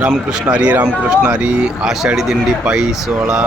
रामकृष्ण हरी रामकृष्ण हरी आषाढी दिंडी पायी सोहळा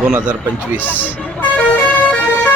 दोन हजार पंचवीस.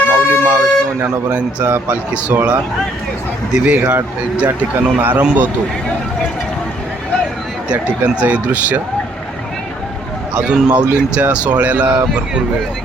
माऊली महाविष्णू ज्ञानोबरांचा पालखी सोहळा. दिवे घाट ज्या ठिकाणाहून आरंभ होतो त्या ठिकाणचं हे दृश्य. अजून माऊलींच्या सोहळ्याला भरपूर वेळ आहे.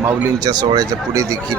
माऊलींच्या सोहळ्याच्या पुढे देखील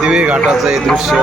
दिवे घाटाचं हे दृश्य.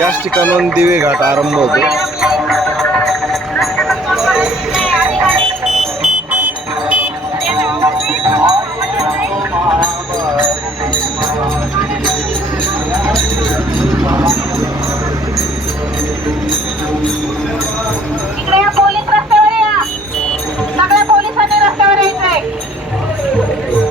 याच ठिकाणून दिवे घाट आरंभ होतो.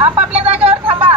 आपापल्या जागेवर थांबा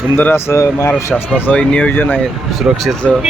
सुंदर असं महाराष्ट्र शासनाचं नियोजन आहे सुरक्षेचं.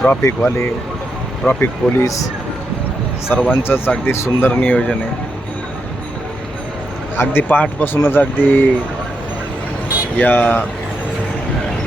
ट्रॉफिकवाले ट्रॉफिक पोलीस सर्वांचंच अगदी सुंदर नियोजन आहे. अगदी पहाटपासूनच अगदी या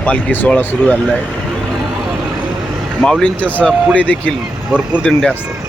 पालखी सोहळा सुरू झालेला आहे माऊलींच्या स पुढे देखील भरपूर दिंड्या असतात.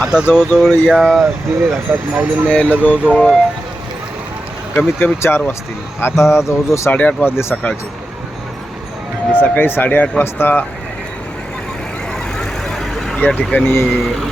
आता जवळजवळ या तिन्ही घाटात माऊलींना यायला जवळजवळ कमीत कमी चार वाजतील. आता जवळजवळ साडेआठ वाजले सकाळचे. सकाळी साडेआठ वाजता या ठिकाणी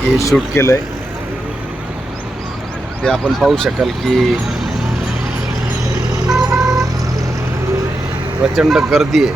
हे शूट केलं आहे ते आपण पाहू शकाल की प्रचंड गर्दी आहे.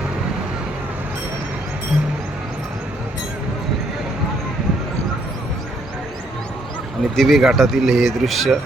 आणि दिवे घाटातील हे दृश्य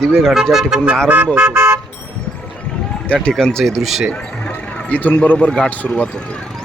दिवे घाट ज्या ठिकाणी आरंभ होतो त्या ठिकाणचं हे दृश्य आहे. इथून बरोबर घाट सुरुवात होते.